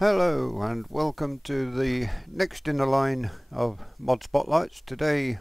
Hello and welcome to the next in the line of mod spotlights. Today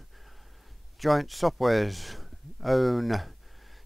Giants Software's own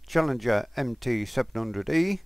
Challenger MT700E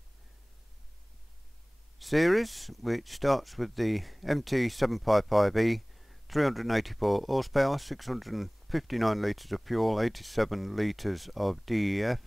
series which starts with the MT755E 384 horsepower, 659 litres of fuel, 87 litres of DEF,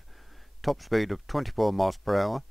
top speed of 24 miles per hour.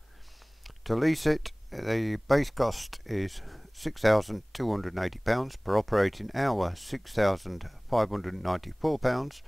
To lease it the base cost is £6,280 per operating hour, £6,594,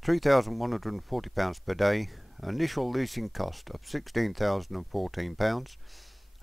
£3,140 per day, initial leasing cost of £16,014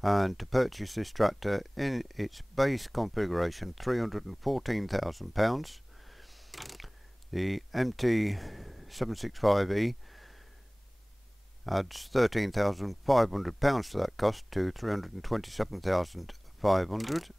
and to purchase this tractor in its base configuration £314,000. The MT765E adds £13,500 to that cost to 327500 500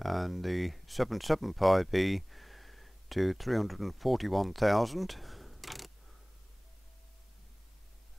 and the 775E to 341,000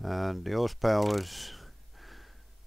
and the horsepowers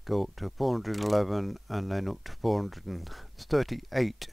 go up to 411 and then up to 438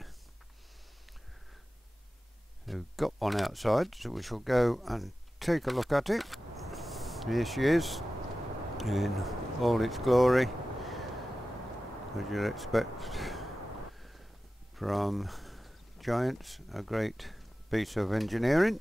we've got one outside so we shall go and take a look at it. Here she is in all its glory as you'd expect from Giants a great piece of engineering.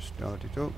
Start it up.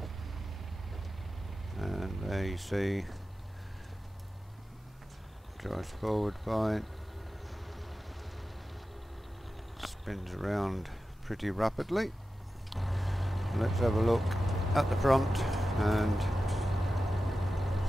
And there you see drives forward fine spins around pretty rapidly. Let's have a look at the front and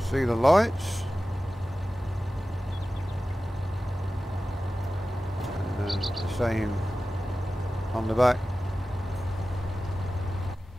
see the lights and the same on the back.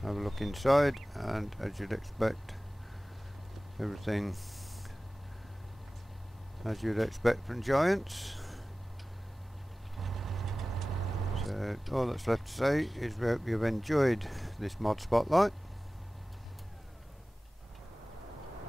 Have a look inside and as you'd expect everything as you'd expect from Giants. So all that's left to say is we hope you've enjoyed this mod spotlight.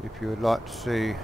If you would like to see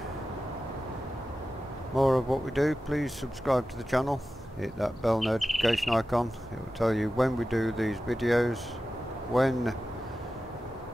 more of what we do please subscribe to the channel hit that bell notification icon. It will tell you when we do these videos when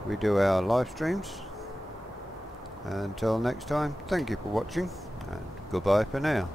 we do our live streams. Until next time thank you for watching and goodbye for now